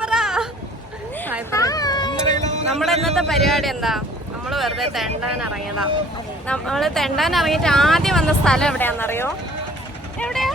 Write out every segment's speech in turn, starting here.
പറ. നമ്മുടെ ഇന്നത്തെ പരിപാടി എന്താ? നമ്മൾ വെറുതെ തെണ്ടാൻ ഇറങ്ങിയതാ. നമ്മൾ തെണ്ടാൻ ഇറങ്ങിയിട്ട് ആദ്യം വന്ന സ്ഥലം എവിടെയാണെന്നറിയോ? എവിടെയാ?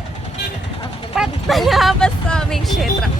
പത്മനാഭസ്വാമി ക്ഷേത്രം.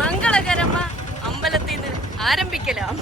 മംഗളകരമ അമ്പലത്തിൽ നിന്ന് ആരംഭിക്കലാം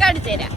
കാണിച്ചുതരാം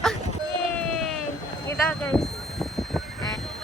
ഇതാ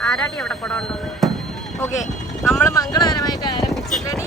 ആരാടി അവിടെ എവിടെ കൊണ്ടുവന്നു ഓക്കെ നമ്മൾ മംഗളകരമായിട്ട് ആരംഭിച്ചില്ലടി.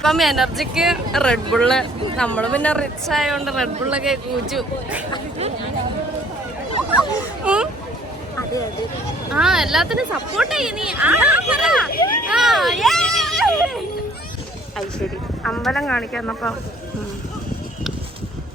ഇപ്പം എനർജിക്ക് റെഡ് ബുള്ള് നമ്മൾ പിന്നെ റിച്ച് ആയതുകൊണ്ട് റെഡ് ബുള്ളൊക്കെ കൂച്ചു. ആ എല്ലാത്തിനും സപ്പോർട്ട് ചെയ്യ നീ. ആ പറ. ആ അത് ശരി. അമ്പലം കാണിക്കാൻ വന്നപ്പോ.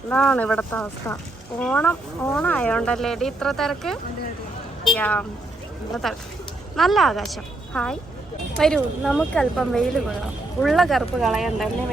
ഇതാണ് ഇവിടത്തെ അവസ്ഥ. ഓണം ഓണം ആയോണ്ടല്ലേ? ഡി ഇത്ര തിരക്ക്? ഇത്ര തിരക്ക്. നല്ല ആകാശം. ഹായ്. വരൂ നമുക്ക് അല്പം വെയിൽ കൊള്ളാം. ഉള്ള കറുപ്പ് കളയണ്ട എന്നെ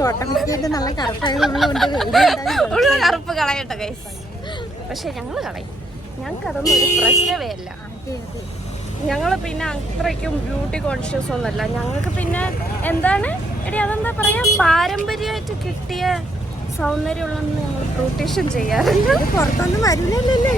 ഓട്ടോമാറ്റിക്കായിട്ട് നല്ല ഉള്ള കറുപ്പ് കളയണ്ട കൈസ് പക്ഷെ ഞങ്ങൾ കളയും. ഞങ്ങൾക്ക് അതൊന്നും ഒരു പ്രശ്നമേ അല്ല ഞങ്ങൾ പിന്നെ അത്രയ്ക്കും ബ്യൂട്ടി കോൺഷ്യസ് ഒന്നല്ല ഞങ്ങൾക്ക് പിന്നെ എന്താണ്? എടി അതെന്താ പറയാ? പാരമ്പര്യമായിട്ട് കിട്ടിയ സൗന്ദര്യമുള്ളതെന്ന് ഞങ്ങൾ ബ്യൂട്ടീഷ്യൻ ചെയ്യാറുണ്ട് പുറത്തൊന്നും വരില്ലല്ലോ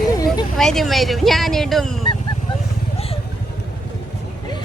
വരും വരും. ഞാനിടും.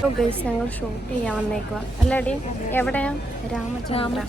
ഗൈസ് ഞങ്ങൾ ഷോപ്പ് ചെയ്യാൻ വന്നേക്കുക അല്ലടി എവിടെയാ? രാമചന്ദ്ര.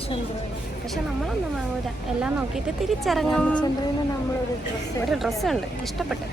പക്ഷെ നമ്മളൊന്നും വാങ്ങൂല എല്ലാം നോക്കിയിട്ട് തിരിച്ചിറങ്ങും. നമ്മളൊരു ഡ്രസ്സ് ഒരു ഇഷ്ടപ്പെട്ടു.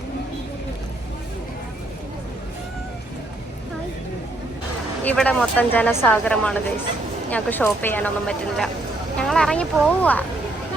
ഇവിടെ മൊത്തം ജനസാഗരമാണ് ഗൈസ്. ഞങ്ങൾക്ക് ഷോപ്പ് ചെയ്യാനൊന്നും പറ്റുന്നില്ല. ഞങ്ങൾ ഇറങ്ങി പോവുക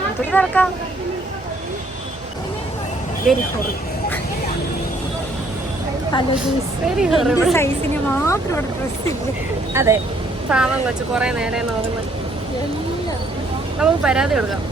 എന്തൊരു തിരക്കാം. വെരി ഹോറി ജീസ് വെരി സൈസിന് മാത്രം ഇവിടെ ഇല്ല? അതെ. പാവം കൊച്ചു കുറെ നേരെ നോക്കുന്നത് നമുക്ക് പരാതി കൊടുക്കാം.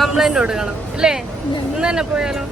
കംപ്ലൈന്റ് കൊടുക്കണം. അല്ലേ ഇന്ന് തന്നെ പോയാലോ?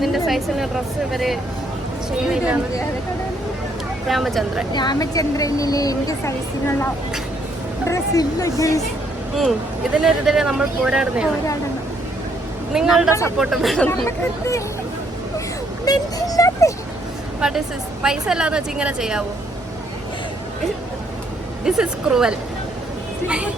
നിന്റെ സൈസിന് ഡ്രസ്സ് ഇവർ ചെയ്യുന്നില്ല. രാമചന്ദ്രൻ. രാമചന്ദ്രനിലെ എന്റെ സൈസിനുള്ള ഡ്രസ് ഇല്ല ഇതിനെതിരെ നമ്മൾ പോരാടുന്നതാണ്. നിങ്ങളുടെ സപ്പോർട്ട് പൈസ അല്ലാന്ന് വെച്ച് ഇങ്ങനെ ചെയ്യാവോ? ദിസ് ഇസ് ക്രൂവൽ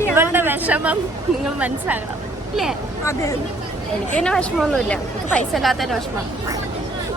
ഇവളുടെ വിഷമം നിങ്ങൾ മനസ്സിലാക്കണം. ഇല്ലേ? അതെ എനിക്ക് പിന്നെ വിഷമമൊന്നുമില്ല. എനിക്ക് പൈസ ഇല്ലാത്തതിന്റെ വിഷമം.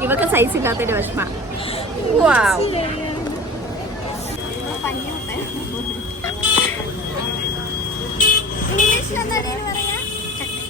ഇവക്ക് സൈസ് ഇല്ലാത്തതിന്റെ വിഷമം.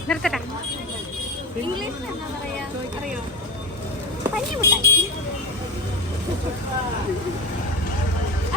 നിർത്തട്ടെ.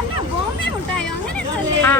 അല്ല ബോംബെ മുട്ടായോ? അങ്ങനെ ആ.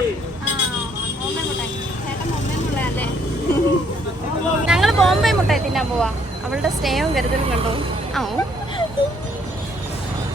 ഞങ്ങൾ ബോംബെ മുട്ടായി. തിന്നാൻ പോവാ. അവളുടെ സ്നേഹവും കരുതലും കണ്ടോ? ആ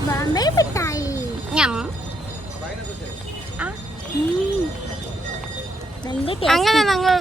ബോംബെ മുട്ടായി. ഞം. അങ്ങനെ ഞങ്ങൾ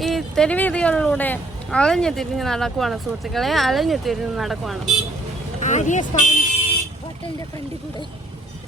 ഈ തെരുവീതികളിലൂടെ അലഞ്ഞു തിരിഞ്ഞ് നടക്കുവാണ് സുഹൃത്തുക്കളെ. അലഞ്ഞു തിരിഞ്ഞ് നടക്കുവാണ്. ഹോട്ടലിന്റെ ഫ്രണ്ടിൽ കൂടെ.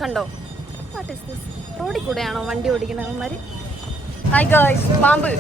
കണ്ടോ? വാട്ട് ഇസ് ദിസ് റോഡിൽ കൂടെയാണോ വണ്ടി ഓടിക്കുന്നവന്മാര് ഹായ് ഗേൾസ് പാമ്പ്.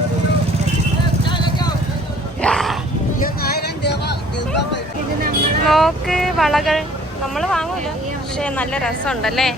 നോക്ക് വളകൾ. നമ്മൾ വാങ്ങൂല. പക്ഷെ നല്ല രസമുണ്ടല്ലേ?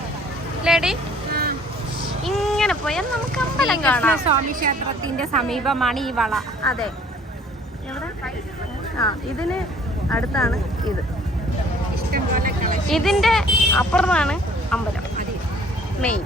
ലേഡി? ഇങ്ങനെ പോയാൽ നമുക്ക് അമ്പലം കാണാം. സ്വാമി ക്ഷേത്രത്തിന്റെ സമീപമാണ് ഈ വള. അതെ. എവിടെ ആ ഇതിന് അടുത്താണ് ഇത്. ഇതിന്റെ അപ്പുറത്താണ് അമ്പലം. മെയിൻ.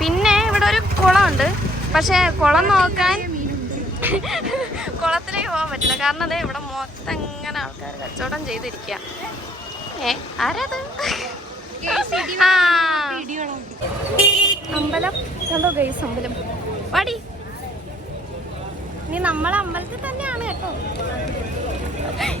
പിന്നെ ഇവിടെ ഒരു കുളമുണ്ട്. പക്ഷെ കുളം നോക്കാൻ കുളത്തിലേക്ക് പോകാൻ പറ്റില്ല. കാരണം അതെ ഇവിടെ മൊത്തം ഇങ്ങനെ ആൾക്കാർ കച്ചവടം ചെയ്തിരിക്കുക ഏ ആരത്? അമ്പലം. കണ്ടോ ഗൈസ് അമ്പലം? വാടി. നീ നമ്മളെ അമ്പലത്തിൽ തന്നെയാണ് കേട്ടോ.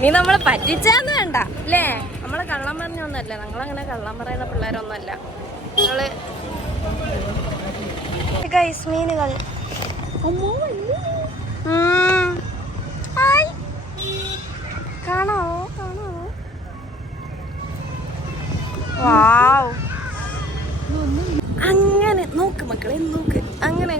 നീ നമ്മളെ പറ്റിച്ചാന്ന് വേണ്ട അല്ലേ? നമ്മളെ കള്ളം പറഞ്ഞൊന്നല്ല ഞങ്ങളങ്ങനെ കള്ളം പറയുന്ന പിള്ളേരൊന്നല്ല ഞങ്ങൾ ഗൈസ് മീനുകൾ. ഉം.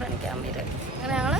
ഫ്രണ്ട് ക്യാമറ അങ്ങനെ ഞങ്ങൾ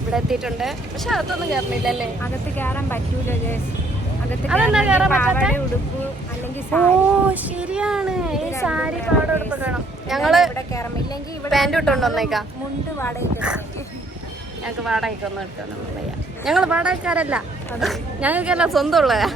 ഇവിടെ എത്തിയിട്ടുണ്ട്. പക്ഷെ അകത്തൊന്നും കയറണില്ല അല്ലേ അകത്ത് കയറാൻ പറ്റൂല ജേസ് അകത്ത് അതെന്താ കയറാൻ പറ്റാത്ത? ഉടുപ്പ് അല്ലെങ്കിൽ ഓ ശരിയാണ്. ഈ സാരി പാട ഉടുപ്പ് വേണം. ഞങ്ങൾ പാന്റ് ഇട്ടോണ്ട് വന്നേക്കാം. മുണ്ട് വാടക ഞങ്ങൾക്ക് വാടകയ്ക്ക് ഒന്നും എടുക്കാനൊന്നും വയ്യ ഞങ്ങൾ വാടകക്കാരല്ല. ഞങ്ങൾക്കെല്ലാം സ്വന്തം ഉള്ളതാ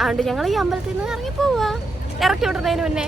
അതുകൊണ്ട് ഞങ്ങൾ ഈ അമ്പലത്തിൽ നിന്ന് ഇറങ്ങി പോവാ ഇറക്കി വിടുന്നതിന് മുന്നേ.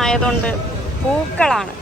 ആയതുകൊണ്ട് പൂക്കളാണ്.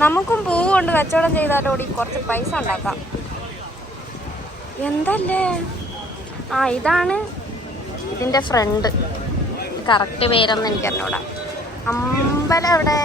നമുക്കും പൂ കൊണ്ട് കച്ചവടം ചെയ്താലോടി കുറച്ച് പൈസ ഉണ്ടാക്കാം. എന്തല്ലേ? ആ ഇതാണ് ഇതിന്റെ ഫ്രണ്ട് കറക്റ്റ് പേരൊന്നും എനിക്കറിഞ്ഞൂടാ. അമ്പലം അവിടെ.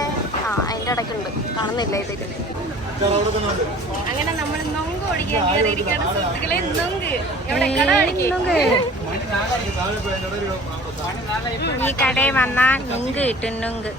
ആ അതിന്റെ ഇടയ്ക്കുണ്ട്. കാണുന്നില്ല ഇതിൽ അങ്ങനെ നമ്മൾ നൊങ്ക് ഓടിക്കാൻ കയറിയിരിക്കുകയാണ് സുഹൃത്തുക്കളെ നൊങ്ക്. ഈ കടയിൽ വന്നാ നുങ്ക് കിട്ടും നുങ്ക്.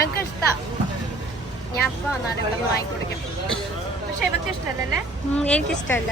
എനിക്ക് ഇഷ്ടാ. ഞാൻ അപ്പൊ വന്നാലും ഇവിടെ നിന്ന് വാങ്ങിക്കൊടുക്കും. പക്ഷെ ഇവർക്ക് ഇഷ്ടമല്ലല്ലേ? എനിക്കിഷ്ടമല്ല.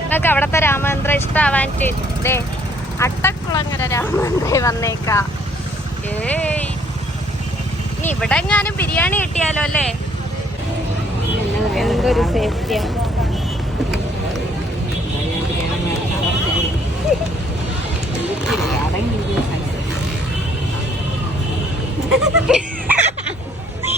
നിങ്ങൾക്ക് അവിടത്തെ രാമചന്ദ്ര ഇഷ്ടാവാനിട്ട് ദേ അട്ടക്കുളങ്ങര രാമചന്ദ്ര വന്നേക്കാ. ഏയ്. ഇനി ഇവിടെ എങ്ങാനും ബിരിയാണി കിട്ടിയാലോ അല്ലേ? എന്തൊരു സേഫ്റ്റിയാണ്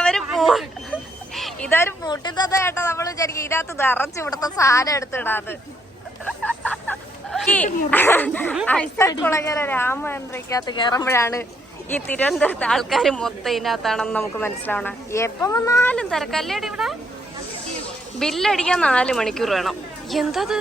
അവർ ഇതൊരു പൂട്ടുന്നത് കേട്ടോ നമ്മൾ വിചാരിക്കും ഇതിനകത്ത് നിറച്ച് ഇവിടുത്തെ സാധനം എടുത്തിടാന്ന്. കുളങ്ങര അഷ്ടക്കുളങ്ങര രാമചന്ദ്രക്കകത്ത് കയറുമ്പോഴാണ് ഈ തിരുവനന്തപുരത്തെ ആൾക്കാർ മൊത്തം ഇതിനകത്താണെന്ന് നമുക്ക് മനസ്സിലാവണം. എപ്പം വന്നാലും തിരക്കല്ലേടി ഇവിടെ? ബില്ലടിക്കാൻ നാല് മണിക്കൂർ വേണം. എന്തത്?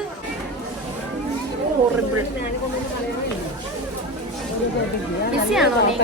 ബിസിയാണോ നീ?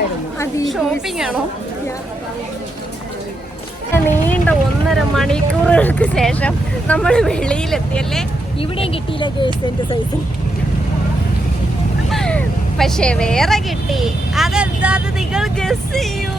ഷോപ്പിംഗ് ആണോ നീണ്ട ഒന്നര മണിക്കൂറുകൾക്ക് ശേഷം നമ്മൾ വെളിയിലെത്തിയല്ലേ? ഇവിടെയും കിട്ടിയില്ല ഗേഴ്സിന്റെ സൈസ് പക്ഷെ വേറെ കിട്ടി. അതെന്താ നിങ്ങൾ ഗസ് ചെയ്യൂ.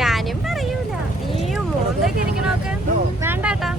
ഞാനും പറയൂല വേണ്ടാട്ടാ.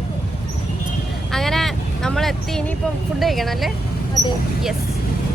അങ്ങനെ നമ്മൾ എത്തി ഇനിയിപ്പം ഫുഡ് കഴിക്കണം അല്ലേ? അതെ. യെസ്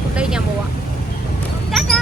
ഫുഡ് കഴിക്കാൻ പോവാം. ടാറ്റ.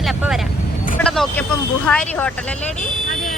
അല്ല എപ്പോ വരാം. ഇവിടെ നോക്കിയപ്പം ബുഹാരി ഹോട്ടൽ അല്ലേടി അതെ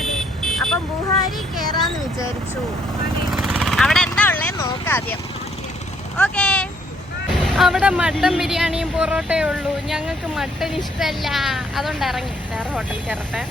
അപ്പം ബുഹാരി കേറാന്ന് വിചാരിച്ചു. അവിടെ എന്താ ഉള്ളേ നോക്കാം ആദ്യം. ഓക്കെ. അവിടെ മട്ടൻ ബിരിയാണിയും പൊറോട്ടയും ഉള്ളൂ. ഞങ്ങൾക്ക് മട്ടൻ ഇഷ്ടമല്ല അതുകൊണ്ട് ഇറങ്ങി. വേറെ ഹോട്ടലിൽ കയറട്ടെ.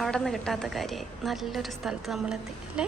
അവിടെ നിന്ന് കിട്ടാത്ത കാര്യമായി. നല്ലൊരു സ്ഥലത്ത് നമ്മളെത്തി അല്ലേ?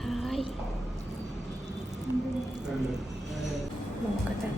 ഹായ് നോക്കട്ടെ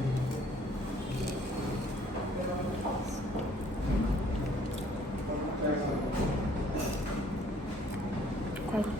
കൊള്ളാം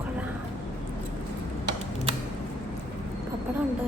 കൊള്ളാം പപ്പടമുണ്ട്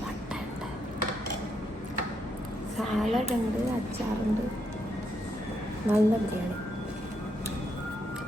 മുട്ടയുണ്ട് ഉണ്ട് അച്ചാറുണ്ട്. നല്ല ബിരിയാണി.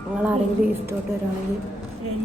നിങ്ങൾ ആരെങ്കിലും ഇഷ്ടോട്ട് വരുവാണെങ്കിൽ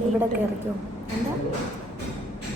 ഇവിടെ കയറിക്കോ. എന്താ?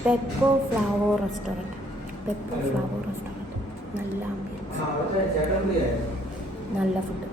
Peppo Flavo restaurant Peppo Flavo restaurant നല്ല ആംബിയൻസ് നല്ല ഫുഡ്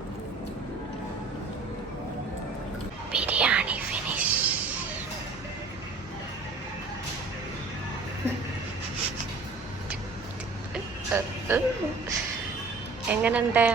എങ്ങനുണ്ട്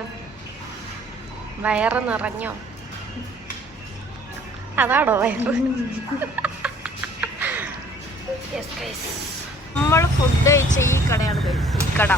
വയറ് നിറഞ്ഞോ? അതാണോ വയറ്? നമ്മൾ ഫുഡ് കഴിച്ച ഈ കടയാണ്. ഈ കട.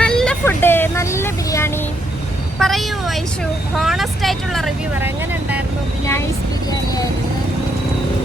നല്ല ഫുഡ് നല്ല ബിരിയാണി. പറയൂ ഐഷു. ഹോണസ്റ്റ് ആയിട്ടുള്ള റിവ്യൂ പറ. എങ്ങനെ ഉണ്ടായിരുന്നു ബിരിയാണി? ബിരിയാണി ആയിരുന്നു.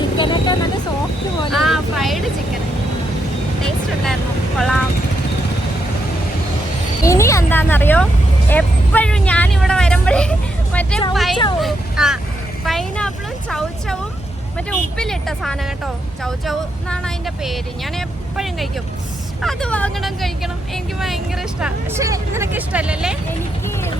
ചിക്കനൊക്കെ നല്ല സോഫ്റ്റ് പോലെ ആ ഫ്രൈഡ് ചിക്കൻ ടേസ്റ്റ് ഉണ്ടായിരുന്നു. കൊള്ളാം. ഇനി എന്താണെന്നറിയോ എപ്പോഴും ഞാൻ ഇവിടെ വരുമ്പോഴേ മറ്റേ ആ പൈനാപ്പിളും ചൗച്ചവും മറ്റേ ഉപ്പിലിട്ട സാധനം കേട്ടോ. ചൗച്ചവ് എന്നാണ് അതിന്റെ പേര്. ഞാൻ എപ്പോഴും കഴിക്കും. അത് വാങ്ങണം കഴിക്കണം. എനിക്ക് ഭയങ്കര ഇഷ്ടമാണ് നിനക്ക് ഇഷ്ടമല്ലല്ലേ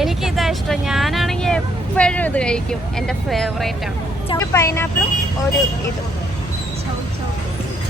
എനിക്ക് ഇതാ ഇഷ്ടം. ഞാനാണെങ്കിൽ എപ്പോഴും ഇത് കഴിക്കും. എന്റെ ഫേവറേറ്റ് ആണ്. പൈനാപ്പിളും ഒരു ഇതും.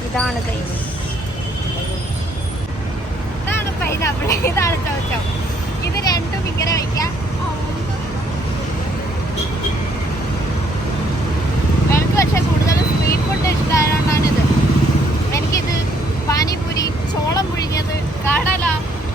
ഇതാണ് കഴിക്കുന്നത് ഇതാണ് ചൗച്ചൗ ഇത് രണ്ടും ഇങ്ങനെ വയ്ക്കാം. എനിക്ക് പക്ഷെ കൂടുതലും സ്ട്രീറ്റ് ഫുഡ് ഇഷ്ടമായതുകൊണ്ടാണിത് പാനിപൂരി ചോളം പുഴുങ്ങിയത് കടല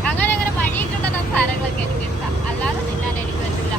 അങ്ങനെ അങ്ങനെ വഴി കിട്ടുന്ന സാധനങ്ങളൊക്കെ എനിക്ക് ഇഷ്ടം അല്ലാതെ തിന്നാൻ എനിക്ക് പറ്റില്ല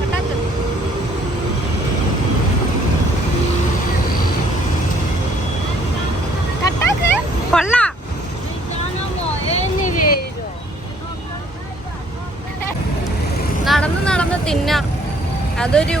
കട്ടാക്ക്. കട്ടാക്ക്. കൊള്ളാം നടന്ന് നടന്ന് തിന്നാം അതൊരു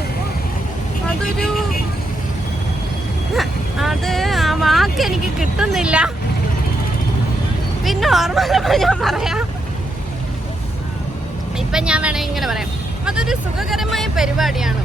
അതൊരു അത് ആ വാക്ക് എനിക്ക് കിട്ടുന്നില്ല പിന്നെ ഓർമ്മ ഞാൻ പറയാം. ഇപ്പൊ ഞാൻ വേണമെങ്കിൽ ഇങ്ങനെ പറയാം. അതൊരു സുഖകരമായ പരിപാടിയാണ്.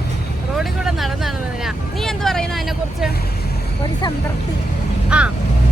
റോഡിൽ കൂടെ നടന്ന് നടന്നതിനാ നീ എന്ത് പറയുന്നു അതിനെ കുറിച്ച് ഒരു സംതൃപ്തി. ആ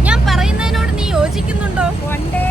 ഞാൻ പറയുന്നതിനോട് നീ യോജിക്കുന്നുണ്ടോ? വണ്ടേ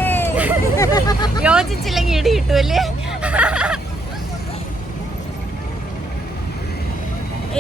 യോജിച്ചില്ലെങ്കിൽ ഇടി കിട്ടുമല്ലേ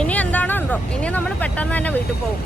ഇനി എന്താണോ ഉണ്ടോ ഇനി നമ്മൾ പെട്ടെന്ന് തന്നെ വീട്ടിൽ പോകും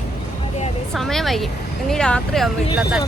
സമയം വൈകി. ഇനി രാത്രിയാവും വീട്ടിലെത്താൻ.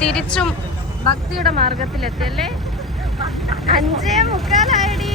തിരിച്ചും ഭക്തിയുടെ മാർഗത്തിലെത്തിയല്ലേ? അഞ്ചേ മുക്കാലായടി.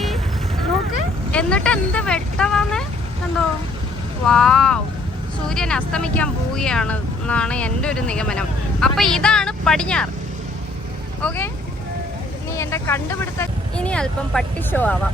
നോക്ക് എന്നിട്ട് എന്ത് വെട്ടവാന്ന് കണ്ടോ? വാവ്. സൂര്യൻ അസ്തമിക്കാൻ പോവുകയാണ് എന്നാണ് എന്റെ ഒരു നിഗമനം. അപ്പൊ ഇതാണ് പടിഞ്ഞാർ. ഓക്കെ? നീ എന്റെ കണ്ടുപിടുത്ത ഇനി അല്പം പട്ടിഷോ ആവാം.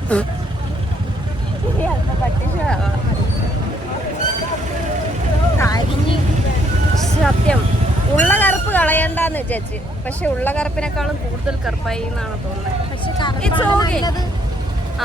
ഇനി അല്പം പട്ടിഷോ ആവാം കരിഞ്ഞ് സത്യം ഉള്ള കറുപ്പ് കളയണ്ടെന്ന് വിചാരിച്ച്. പക്ഷെ ഉള്ള കറുപ്പിനെക്കാളും കൂടുതൽ കറുപ്പായി എന്നാണ് തോന്നുന്നത്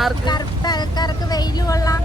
ആൾക്കാർക്ക് വെയിൽ കൊള്ളാം.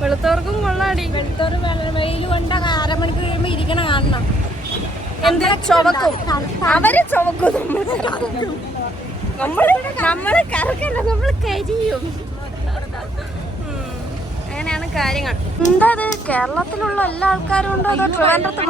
വെളുത്തവർക്കും കൊള്ളാടി. വെളുത്തൊരു വെയിൽ കൊണ്ട അരമണിക്കൂർ കഴിയുമ്പോ ഇരിക്കണ കാണണം. എന്ത് ചുവക്കും? അവർ ചുവക്കും നമ്മൾ. നമ്മൾ കറക്കല്ല നമ്മൾ കരിയും. കാര്യങ്ങൾ. എന്താ അത് കേരളത്തിലുള്ള എല്ലാ ആൾക്കാരും ഉണ്ടോ അതോ ട്രിവാൻഡ്രത്ത്?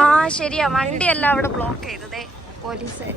ആ ശരിയാ. വണ്ടി വണ്ടിയല്ല അവിടെ ബ്ലോക്ക് ചെയ്തതേ. പോലീസുകാർ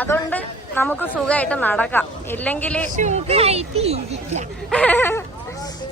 അതുകൊണ്ട് നമുക്ക് സുഖമായിട്ട് നടക്കാം. ഇല്ലെങ്കിൽ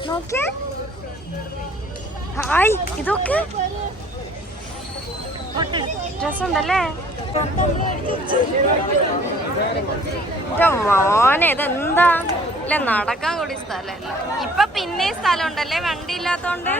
നോക്കിയേ. ഹായ് ഇതൊക്കെ? രസമുണ്ടല്ലേ? മോനെ ഇതെന്താ? അല്ല നടക്കാൻ കൂടി സ്ഥലമല്ല. ഇപ്പൊ പിന്നെ സ്ഥലം ഉണ്ടല്ലേ വണ്ടി ഇല്ലാത്തോണ്ട്?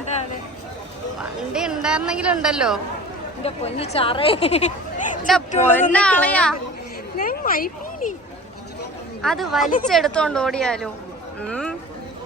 വണ്ടി ഉണ്ടായിരുന്നെങ്കിലും ഉണ്ടല്ലോ എന്റെ പൊന്നി ചാറേ. എന്റെ പൊന്നാളയാ. അത് വലിച്ചെടുത്തോണ്ട് ഓടിയാലോ.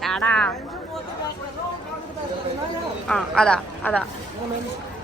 ടാടാ. ആ അതാ അതാ.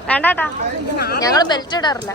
വേണ്ടാട്ടാ. ഞങ്ങൾ ബെൽറ്റ് ഇടാറില്ല.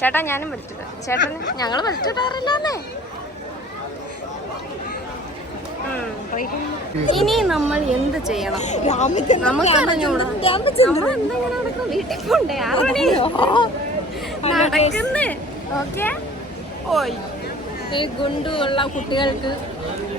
ചേട്ടാ ഞാനും ബെൽറ്റ് ഇടാം. ചേട്ടന് ഞങ്ങൾ ബെൽറ്റ് ഇടാറില്ലേ ഇനി നമ്മൾ എന്ത് ചെയ്യണം? നമുക്ക് അറിഞ്ഞൂടാ നമ്മൾ എന്തെങ്കിലും നടക്കണം? വീട്ടിൽ പോണ്ടേ? നടക്കുന്നേ. ഓക്കെ? ഓയ്. ഈ ഗുണ്ടുള്ള കുട്ടികൾക്ക്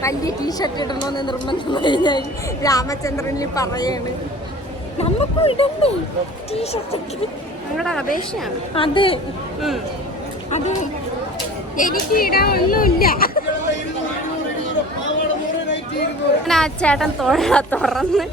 വലിയ ടീഷർട്ട് ഇടണമെന്ന് നിർബന്ധം കഴിഞ്ഞാൽ രാമചന്ദ്രനിൽ പറയാണ്. നമുക്കും ഇടണ്ടേ? ടീഷർട്ടൊക്കെ ഞങ്ങളുടെ അപേക്ഷയാണ് അത്. അതെ അത്. എനിക്ക് ഇടാൻ ഒന്നുമില്ല. അങ്ങനെ ആ ചേട്ടൻ തൊഴ തുറന്ന്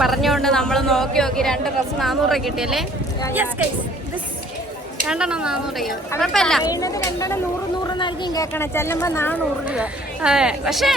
പറഞ്ഞുകൊണ്ട് നമ്മൾ നോക്കി നോക്കി രണ്ട് ഡ്രസ് നാനൂറ് രൂപ കിട്ടിയല്ലേ? രണ്ടെണ്ണം നാനൂറ് രൂപയോ? കുഴപ്പമില്ല. രണ്ടെണ്ണം നൂറ് നൂറ് നൽകിയും കേൾക്കണം. ചെല്ലുമ്പോ നാനൂറ് രൂപ. അതെ പക്ഷേ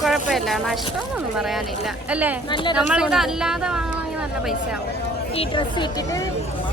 കുഴപ്പമില്ല. നഷ്ടമൊന്നും പറയാനില്ല. അല്ലേ? നമ്മളിത് അല്ലാതെ വാങ്ങണമെങ്കിൽ നല്ല പൈസ ആവും ഈ ഡ്രസ്സ് ഇട്ടിട്ട്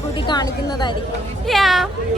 കുതി കാണിക്കുന്നതായിരിക്കും. യാ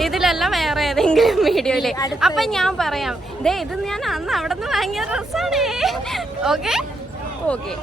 ഇതിലല്ല വേറെ ഏതെങ്കിലും വീഡിയോയിൽ. അപ്പൊ ഞാൻ പറയാം. ദേ ഇത് ഞാൻ അന്ന് അവിടെ നിന്ന് വാങ്ങിയ ഡ്രസ്സാണ് ഓക്കെ? ഓക്കെ.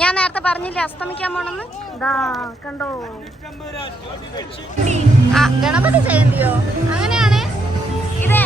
ഞാൻ നേരത്തെ പറഞ്ഞില്ലേ അസ്തമിക്കാൻ പോണെന്ന്? കണ്ടോ? ആ ഗണപതി ജയന്തിയോ? അങ്ങനെയാണ്? ഇത്.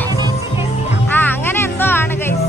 ആ അങ്ങനെ എന്തോ ആണ് ഗൈസ്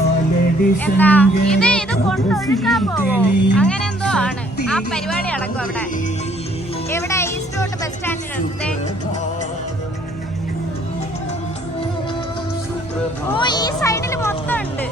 എന്താ? ഇത് ഇത് കൊണ്ടൊഴുക്കാൻ പോവോ? അങ്ങനെ എന്തോ ആണ്. ആ പരിപാടി നടക്കും അവിടെ. എവിടെ? ഈസ്റ്റ് റോഡ് ബസ് സ്റ്റാൻഡിനടുത്ത് ഓ ഈ സൈഡിൽ മൊത്തം ഉണ്ട്.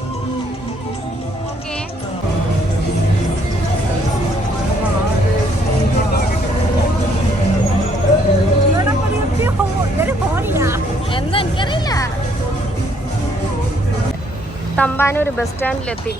തമ്പാനൂർ ബസ് സ്റ്റാൻഡിലെത്തി.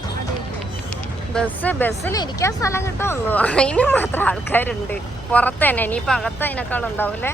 ബസ് ബസ്സിൽ ഇരിക്കാൻ സ്ഥലം കിട്ടുമെന്നോ? അതിന് മാത്രം ആൾക്കാരുണ്ട്. പുറത്ത് തന്നെ ഇനിയിപ്പോൾ അകത്ത് അതിനേക്കാൾ ഉണ്ടാവില്ലേ?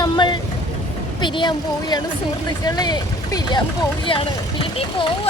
നമ്മൾ പിരിയാൻ പോവുകയാണ്. സുഹൃത്തുക്കളെ പിരിയാൻ പോവുകയാണ്. വീട്ടിൽ പോവുക.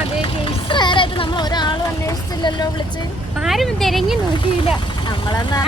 അതെ നേരമായിട്ട് നമ്മൾ ഒരാളും അന്വേഷിച്ചില്ലല്ലോ വിളിച്ച്. ആരും തിരഞ്ഞു നോക്കിയില്ല. നമ്മളെന്നാ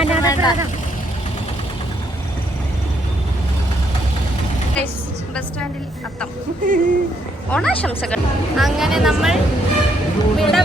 ബസ് സ്റ്റാൻഡിൽ അത്തം. ഓണാശംസകൾ. അങ്ങനെ നമ്മൾ വിട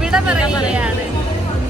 വിട പറയുകയാണ്.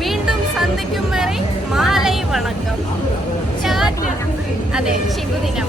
വീണ്ടും സന്ധിക്കും വരെ മാലൈ വണക്കം. അതെ ശിവദിനം.